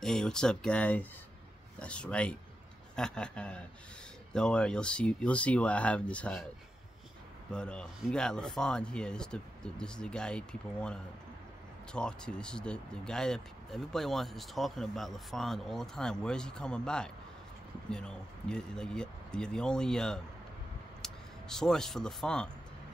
Hey, what's up, guys? That's right. Don't worry, you'll see. You'll see what I have this hat. But uh, we got LaFond here. This is the, the this is the guy people want to talk to. This is the the guy that everybody wants is talking about LaFond all the time. Where is he coming back? You know, you like you, you're the only uh, source for LaFond.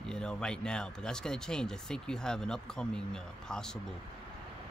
You know, right now. But that's gonna change. I think you have an upcoming uh, possible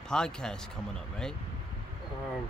podcast coming up, right? Um,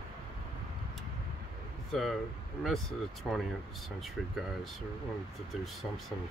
the myth of the 20th century guys wanted to do something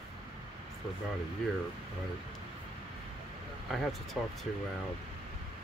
for about a year, but I had to talk too loud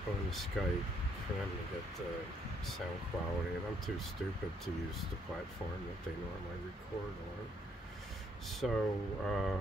on Skype for them to get the sound quality, and I'm too stupid to use the platform that they normally record on. So, uh,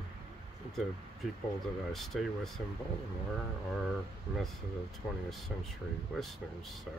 the people that I stay with in Baltimore are myth of the 20th century listeners, so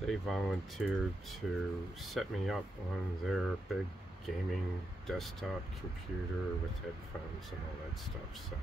they volunteered to set me up on their big gaming desktop computer with headphones and all that stuff so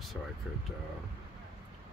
so I could uh,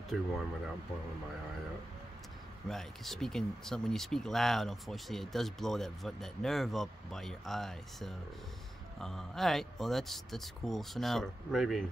do one without blowing my eye up Right, because speaking, some, when you speak loud, unfortunately, it does blow that that nerve up by your eye. So, uh, all right, well that's that's cool. So now so maybe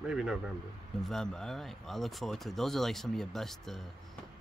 maybe November November, all right. Well, I look forward to it. Those are like some of your best. Uh,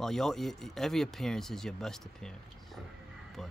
well, your, your every appearance is your best appearance, but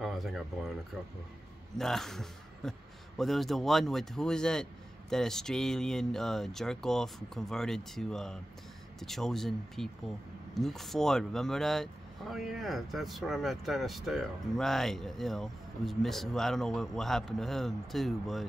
oh I think I've blown a couple nah. well, there was the one with who was that? That Australian uh, jerk off who converted to uh, the chosen people. Luke Ford, remember that? oh yeah that's when I met Dennis Dale Right, you know, who's missing. Who I don't know what, what happened to him too, but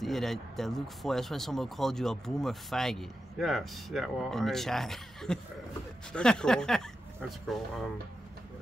yeah, that that Luke Ford. That's when someone called you a boomer faggot yes yeah well in the I, chat. that's cool that's cool um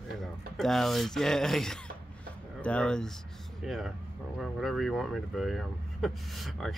you know that was yeah. That well, was Yeah, well, whatever you want me to be. Um, I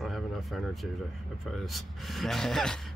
don't have enough energy to oppose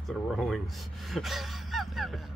the rollings.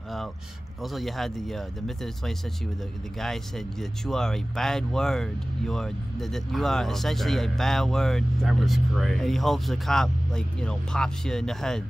well. Also, you had the uh, the myth of the 20th century where the, the guy said that you are a bad word. You are that that you I are essentially a bad word, That was great. and he hopes the cop like you know pops you in the head.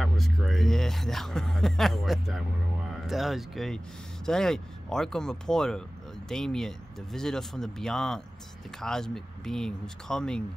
That was great. Yeah, that, Uh, I, I like that one a lot. That was great. So anyway, Arkham Reporter, uh, Damien, the visitor from the beyond, the cosmic being who's coming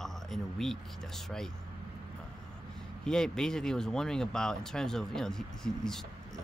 uh, in a week. That's right. Uh, he basically was wondering about in terms of you know he, he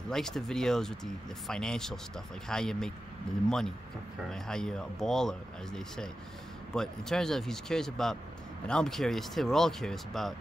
likes the videos with the, the financial stuff like how you make the money, Okay. right? How you're a baller, as they say. But in terms of he's curious about, and I'm curious too. We're all curious about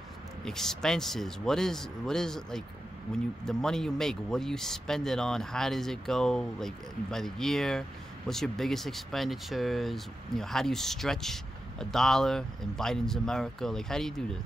expenses. What is what is like when you the money you make? What do you spend it on? How does it go? Like by the year? What's your biggest expenditures? You know, how do you stretch a dollar in Biden's America? Like, how do you do this?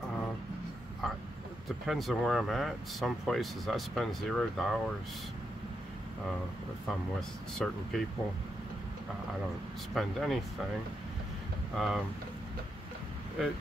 Uh, I, depends on where I'm at. Some places I spend zero dollars. Uh, if I'm with certain people, I don't spend anything. Um, it,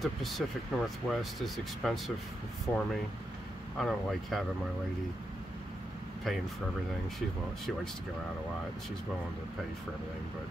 the Pacific Northwest is expensive for me. I don't like having my lady paying for everything. She well, she likes to go out a lot. She's willing to pay for everything, but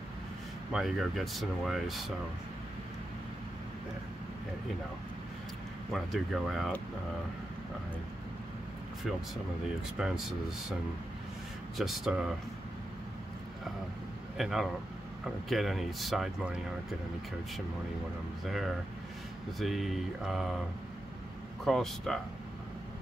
my ego gets in the way. So, yeah, yeah, you know, when I do go out, uh, I field some of the expenses and just uh, uh, and I don't I don't get any side money. I don't get any coaching money when I'm there. The uh, cost uh,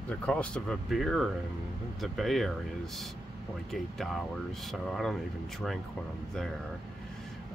the cost of a beer in the Bay Area is like eight dollars, so I don't even drink when I'm there.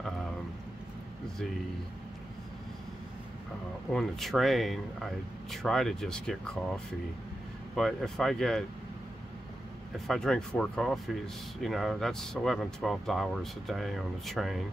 Um, the uh, on the train, I try to just get coffee, but if I get if I drink four coffees, you know, that's 11 dollars a day on the train.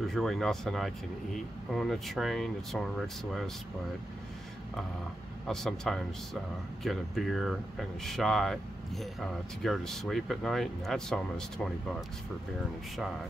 There's really nothing I can eat on the train. It's on Rick's list, but uh, I'll sometimes uh, get a beer and a shot Yeah. uh, to go to sleep at night, and that's almost 20 bucks for a beer and a shot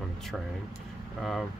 on the train. Um,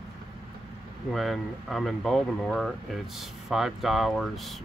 when I'm in Baltimore, it's five dollars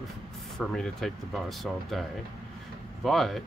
for me to take the bus all day, but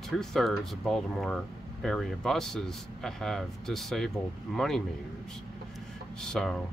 two thirds of Baltimore area buses have disabled money meters, so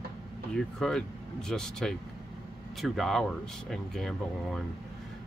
you could just take two dollars and gamble on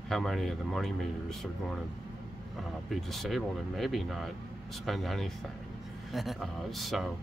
how many of the money meters are going to uh, be disabled and maybe not spend anything. uh, so,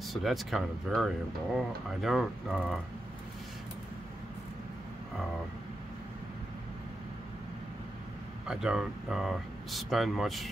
so that's kind of variable. I don't. Uh, uh, I don't uh, spend much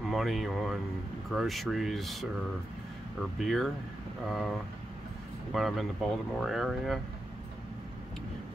money on groceries or or beer uh, when I'm in the Baltimore area.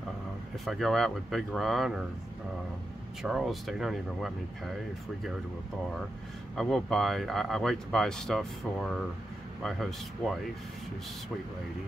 Uh, if I go out with Big Ron or uh, Charles, they don't even let me pay if we go to a bar. I will buy, I, I like to buy stuff for my host's wife. She's a sweet lady.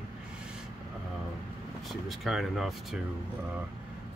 Uh, she was kind enough to uh,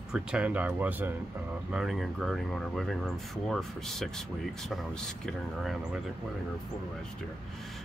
pretend I wasn't uh, moaning and groaning on her living room floor for six weeks when I was skittering around the living room floor last year.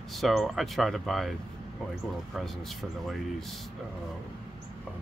So I try to buy like little presents for the ladies uh, of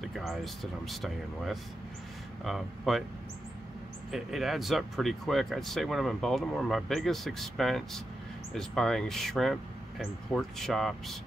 the guys that I'm staying with. Uh, but it, it, adds up pretty quick. I'd say when I'm in Baltimore, my biggest expense is buying shrimp and pork chops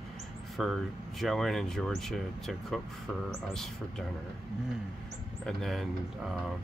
for Joanne and Georgia to cook for us for dinner. Mm. And then, uh,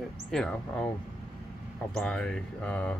it, you know, I'll I'll buy. Uh,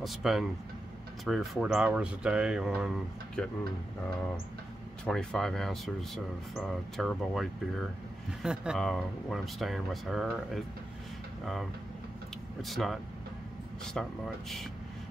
I'll spend three or four dollars a day on getting uh, 25 ounces of uh, terrible white beer uh, when I'm staying with her. It, um, it's not it's not much.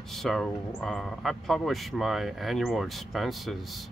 So uh, I publish my annual expenses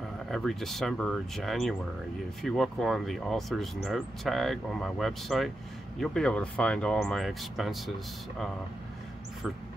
uh, every December or January. If you look on the author's note tag on my website, you'll be able to find all my expenses uh,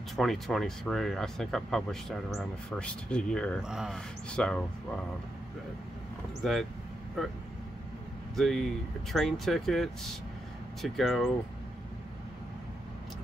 2023. I think I published that around the first of the year. Wow. So uh, that uh, the train tickets to go.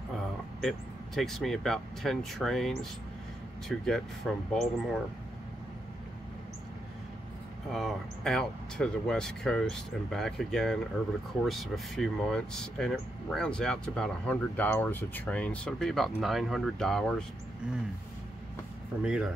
Uh, it takes me about 10 trains to get from Baltimore uh, out to the west coast and back again over the course of a few months and it rounds out to about a hundred dollars a train so it'll be about nine hundred dollars mm. for me to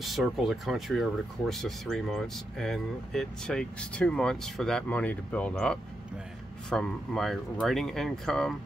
circle the country over the course of three months and it takes two months for that money to build up right. from my writing income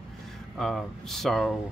uh, so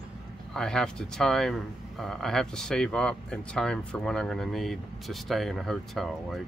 I have to time uh, I have to save up in time for when I'm going to need to stay in a hotel. Like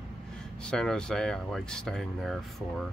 San Jose, I like staying there for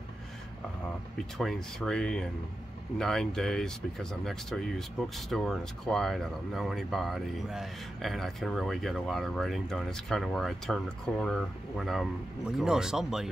uh, between three and nine days because I'm next to a used bookstore and it's quiet. I don't know anybody, right. and I can really get a lot of writing done. It's kind of where I turn the corner when I'm. Well, you going, know somebody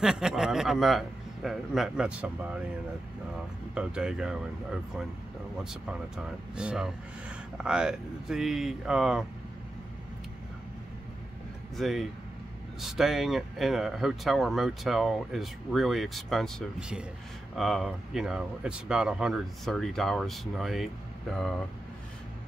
there. well, I'm, I'm at, uh, met met somebody in a uh, bodega in Oakland uh, once upon a time. Yeah. So, I, the uh, the staying in a hotel or motel is really expensive. Yeah. Uh, you know, it's about $130 a night. Uh,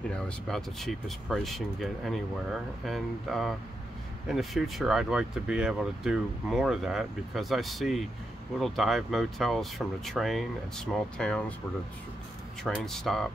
you know, it's about the cheapest price you can get anywhere. And uh, in the future, I'd like to be able to do more of that because I see little dive motels from the train at small towns where the train stop,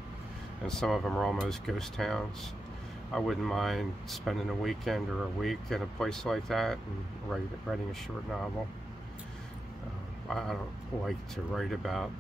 and some of them are almost ghost towns. I wouldn't mind spending a weekend or a week in a place like that and write, writing a short novel. Uh, I, I don't like to write about.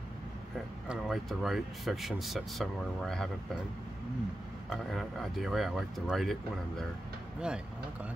I don't like to write fiction set somewhere where I haven't been. Mm. Uh, and ideally, I like to write it when I'm there. Right. Okay.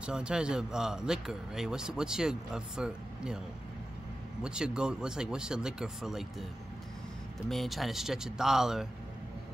So in terms of uh, liquor, right? What's what's your uh, for you know, what's your go? What's like what's your liquor for like the the man trying to stretch a dollar?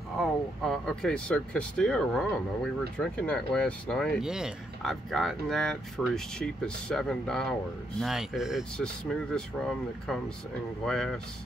Oh, uh, okay. So Castillo rum. Uh, we were drinking that last night. Yeah. I've gotten that for as cheap as seven dollars. Nice. It's the smoothest rum that comes in glass.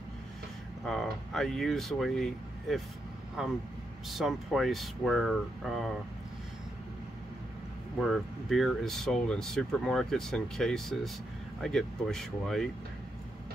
Uh, I usually, if I'm someplace where uh, where beer is sold in supermarkets in cases, I get Busch Light.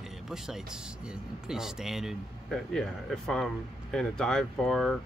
Yeah, Busch Light's yeah, pretty uh, standard. Uh, yeah, if I'm in a dive bar,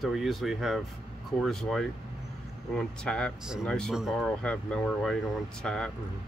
they'll usually have Coors Light on tap. a nicer bar will have Miller Lite on tap, and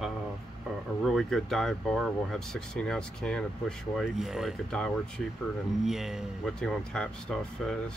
uh, a, a, really good dive bar will have 16 ounce can of Busch Light yeah. for like a dollar cheaper than yeah. what the on tap stuff is.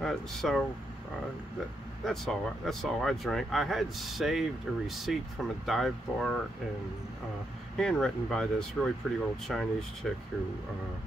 Uh, so uh, that's all. That's all I drank. I had saved a receipt from a dive bar and uh, handwritten by this really pretty old Chinese chick who uh,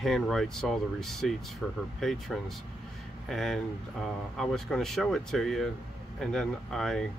handwrites all the receipts for her patrons. And uh, I was going to show it to you, and then I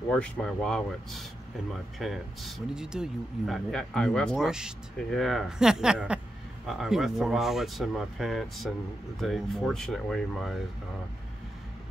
washed my wallets in my pants. What did you do? You you, I- I you left my- washed. Yeah, yeah. I, I left the wallets in my pants, and they Oh, fortunately my, uh,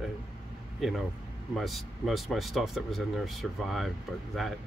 uh, you know, my most of my stuff that was in there survived, but that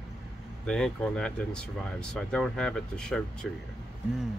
the ink on that didn't survive, so I don't have it to show to you. Mm.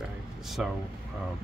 Okay, so um,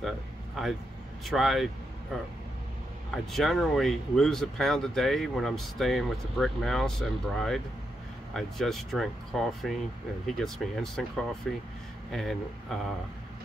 that I try. Uh, I generally lose a pound a day when I'm staying with the Brick Mouse and Bride. I just drink coffee, and he gets me instant coffee, and uh,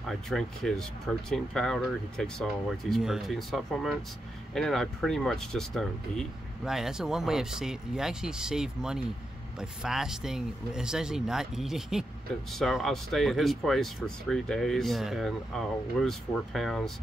I drink his protein powder. He takes all like these Yeah. protein supplements, and then I pretty much just don't eat. Right. That's the one way Uh, of save. You actually save money by fasting, essentially not eating. So I'll stay at his eat- place for three days, Yeah. and I'll lose four pounds,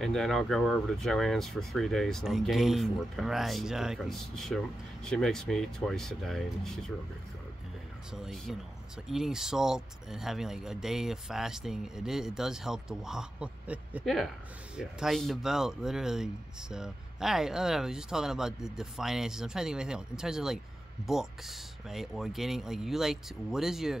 and then I'll go over to Joanne's for three days, and I'll And gain, gain, four pounds. right, exactly. Because she she makes me eat twice a day, and she's real good cook. you know. So like you know, so eating salt and having like a day of fasting, it it does help the wallet. Yeah, yeah. Tighten the belt, literally. So all right, oh, whatever. Just talking about the, the finances. I'm trying to think of anything else in terms of like books, right? Or getting like you like. To, what is your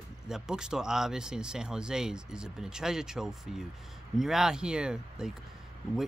that bookstore? Obviously in San Jose is is it been a treasure trove for you? When you're out here, like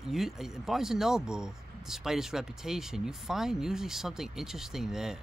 you uh, Barnes and Noble, despite its reputation, you find usually something interesting there.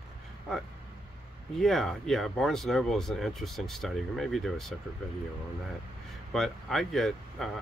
Yeah, yeah. Barnes and Noble is an interesting study. We maybe do a separate video on that. But I get uh,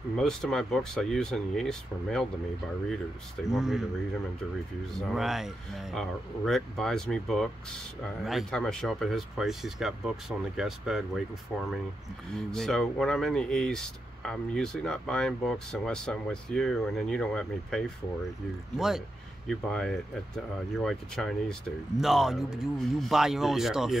most of my books I use in the East were mailed to me by readers. They want me to Mm. read them and do reviews on them. Right, right. Uh, Rick buys me books. Uh, Every time I show up at his place, he's got books on the guest bed waiting for me. Right. So when I'm in the East, I'm usually not buying books unless I'm with you, and then you don't let me pay for it. You What? you buy it at uh, you're like a Chinese dude. no, know. you you you buy your own you stuff. You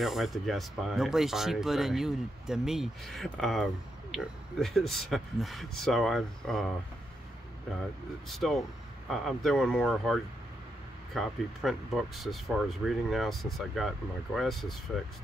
don't let the guests buy. Nobody's buy cheaper than you than me. Um, so, so I've uh, uh, still I'm doing more hard copy print books as far as reading now since I got my glasses fixed.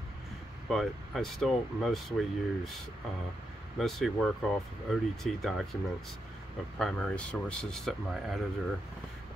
But I still mostly use uh, mostly work off of ODT documents of primary sources that my editor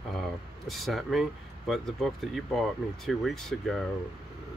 uh, sent me. But the book that you bought me two weeks ago,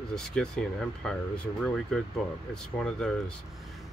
The Scythian Empire, is a really good book. It's one of those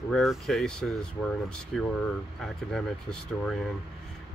rare cases where an obscure academic historian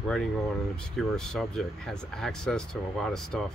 writing on an obscure subject has access to a lot of stuff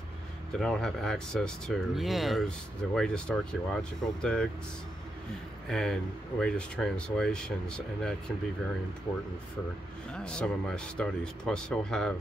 that I don't have access to. He knows the latest archaeological digs hmm. and latest translations, and that can be very important for Alright. some of my studies. Plus, he'll have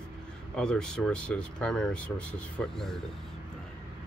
other sources, primary sources, footnoted.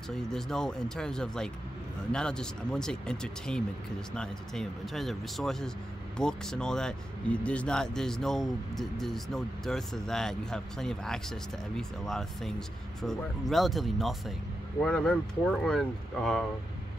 So there's no in terms of like uh, not just I wouldn't say entertainment because it's not entertainment, but in terms of resources, books and all that, you, there's not there's no th- there's no dearth of that. You have plenty of access to everything, a lot of things for Well- relatively nothing. When I'm in Portland, uh,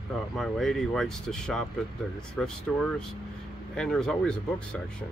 uh, my lady likes to shop at the thrift stores, and there's always a book section.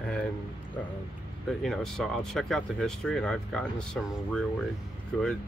And, uh, you know, so I'll check out the history, and I've gotten some really good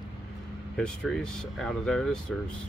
histories out of those. There's,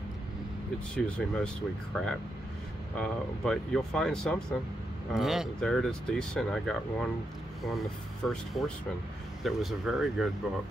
it's usually mostly crap, uh, but you'll find something. Uh, Yeah. There it is decent. I got one on the First Horseman that was a very good book.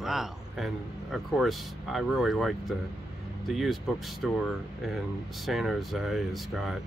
Wow. And of course, I really like the the used bookstore in San Jose. Has got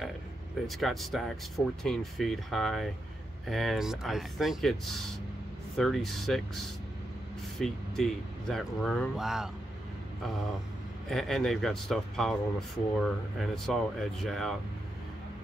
uh, it's got stacks 14 feet high, and I think it's 36 feet deep. That room, Wow. Uh, and, and they've got stuff piled on the floor, and it's all edged out.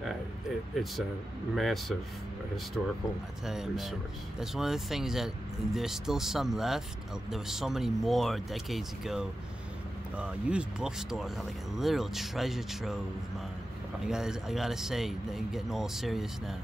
Uh, it, it's a massive historical I tell you, man. resource. That's one of the things that there's still some left. Uh, There were so many more decades ago. Uh, used bookstores are like a literal treasure trove, man. I gotta, I gotta say, they're getting all serious now.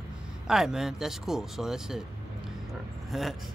All right, man, that's cool. So that's it. All right.